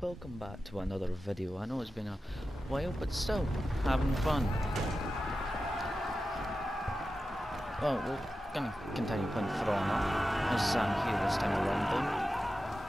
welcome back to another video. I know it's been a while, but still, having fun. Well, we're gonna continue playing For Honor as here this time around though.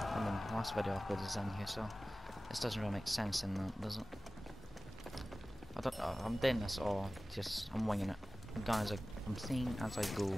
I mean, last video I played as here, so this doesn't really make sense in that, does it? I don't know, I'm doing this all, just, I'm winging it. I'm as I, I'm seeing as I go.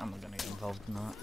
I'm not gonna get involved in that.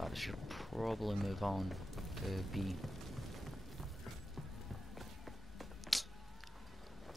I should probably move on to B.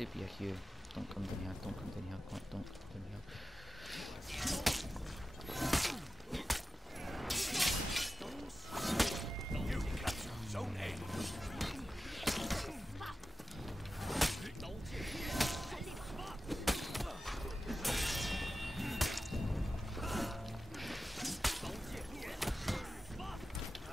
A Hugh. Don't come down here, don't come down here, don't come down here.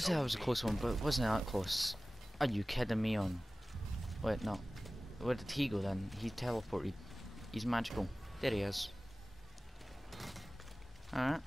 Say that was a close one, but it wasn't that close. Are you kidding me on? Wait, no. Where did he go then? He teleported. He's magical. There he is. Alright.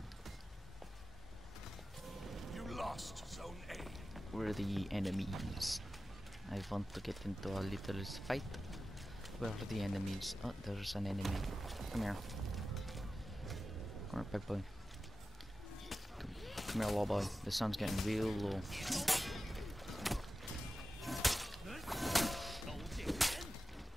You lost Zone A. Where are the enemies? I want to get into a little fight. Where are the enemies? Oh, there's an enemy. Come here. Come here, big boy. Come, here. The sun's getting real low.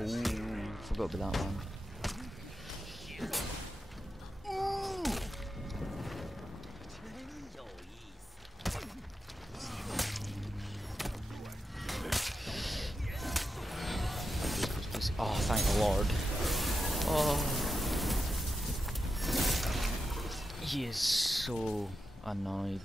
Oh, forgot about that one. Oh, thank the Lord. Oh. He is so annoyed.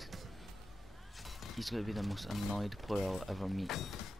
He's going to be the most annoyed player I'll ever meet.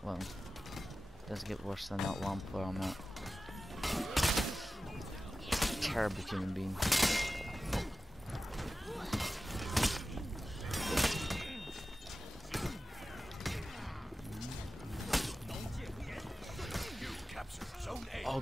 Well, it does get worse than that one player I met. Terrible human being.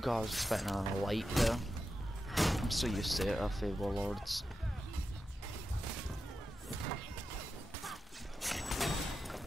God, I was expecting a light there. I'm so used to it, I warlords.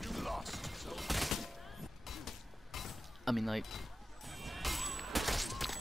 You I mean, like,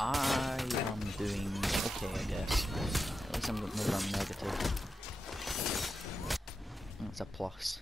I am doing okay, I guess. At least I'm not on negative. That's a plus.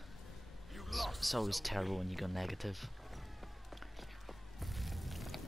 It's, it's always terrible when you go negative.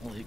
Like,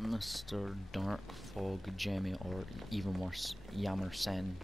Mr. Dark Fog Jamie, or even worse, Yammer Sen.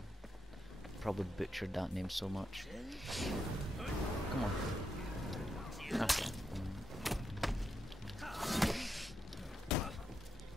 Probably butchered that name so much. Come on. Okay.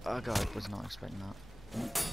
Oh god, was not expecting that.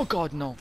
Oh god, no.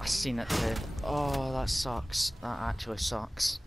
I seen it too. Oh, that sucks. That actually sucks.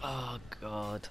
Oh god.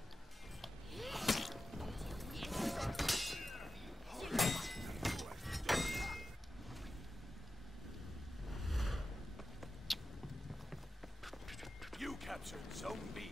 You captured Zone B.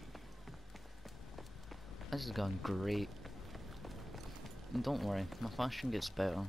This has gone great. And Don't worry, my fashion gets better.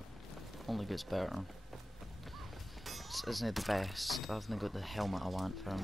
Only gets better. This isn't the best. I haven't got the helmet I want for him.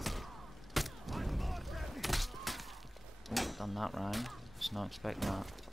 Oh, done that wrong. Was not expecting that.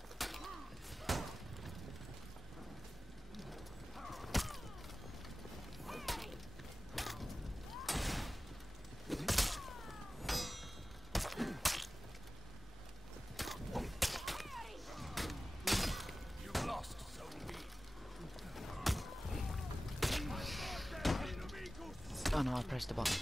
Oh no, I pressed the button.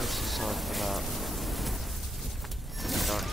Is uh, Dark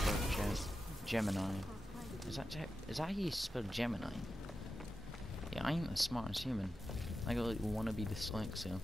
Gemini. Is that is that how you spell Gemini? Yeah, I ain't the smartest human. I got like wannabe dyslexia.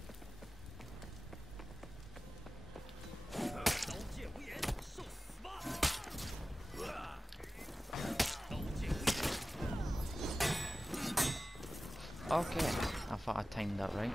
Okay, I thought I timed that right.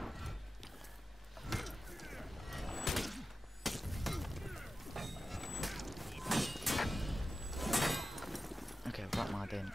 Okay, I've got my dent.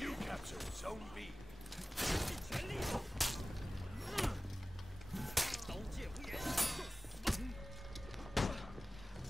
You captured Zone B.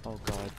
Oh god.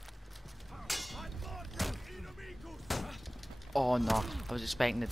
Oh no, I was expecting it.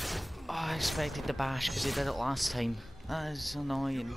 Oh, I expected the bash because he did it last time. That is annoying.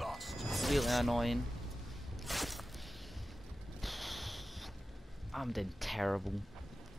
Really annoying. I'm doing terrible.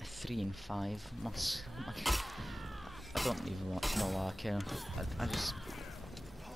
Three and five. Must. I don't even want know why I care. I, I just.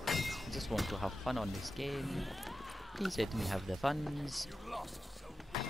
I just want to have fun on this game. Please let me have the funds. You lost Zone B.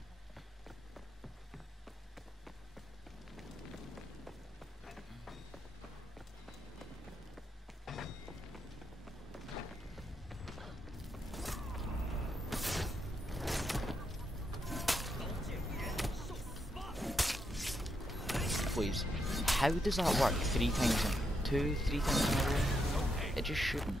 Please. How does that work three times in two, three times in a row? It just shouldn't.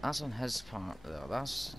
That's on his part though, that's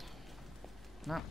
no.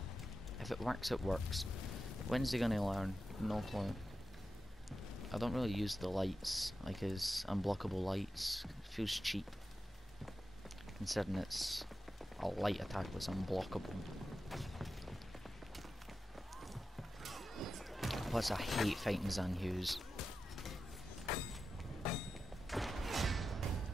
If it works it works. When's he gonna learn? No clue. I don't really use the lights, like his unblockable lights. It feels cheap. Considering it's a light attack was unblockable. Plus I hate fighting Zhanhus.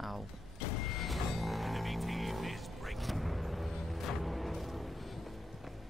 Ow. Enemy team is breaking.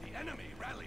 The enemy rally.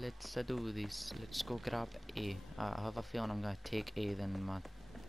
Let's uh, do this. Let's go grab A. Uh, I have a feeling I'm gonna take A, then my,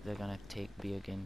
they're gonna take B again.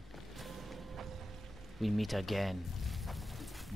We meet again.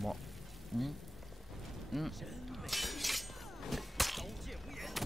What? Hmm? Hmm?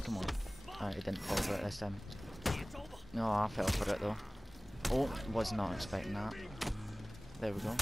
Come on. Alright, it didn't fall for it this time. No, I fell for it though. Oh, was not expecting that. There we go.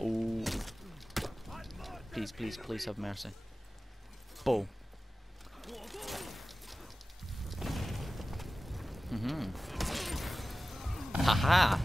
Oh. Please, please, please have mercy. Bow. Mm-hmm. Haha!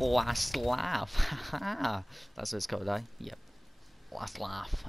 Last laugh! Haha! That's what it's called, eh? Yep. Last laugh.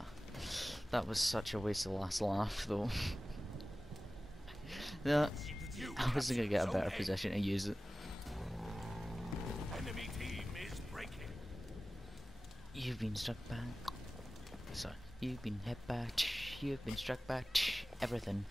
That was such a waste of last laugh, though. yeah, You I wasn't gonna get a better position and use it. Enemy team is breaking. You've been struck back. Sorry. You've been hit back. You've been struck back. Everything.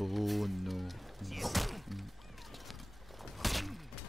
Oh no. Mm, mm.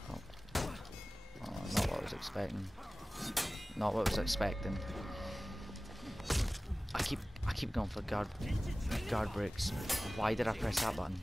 Oh. Oh, not what I was expecting. Not what I was expecting. I keep keep going for guard guard breaks. Why did I press that button?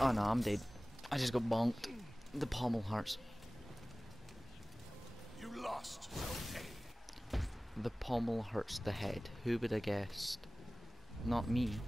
Oh no, I'm dead. I just got bonked. The pommel hurts. You lost The pommel hurts the head. Who would have guessed? Not me.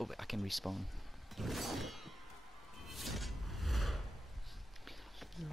Oh wait, I can respawn.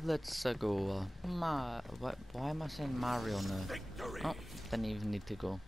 Let's uh, go. Uh, Ma, what? Why am I saying Mario now? Victory. Oh, didn't even need to go.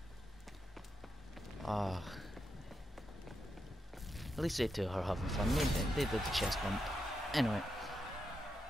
Ah. At least they two are having fun. They, they, they did the chest bump. Anyway,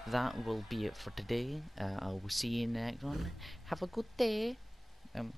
that will be it for today. Uh, I will see you in the next one. Have a good day. Um,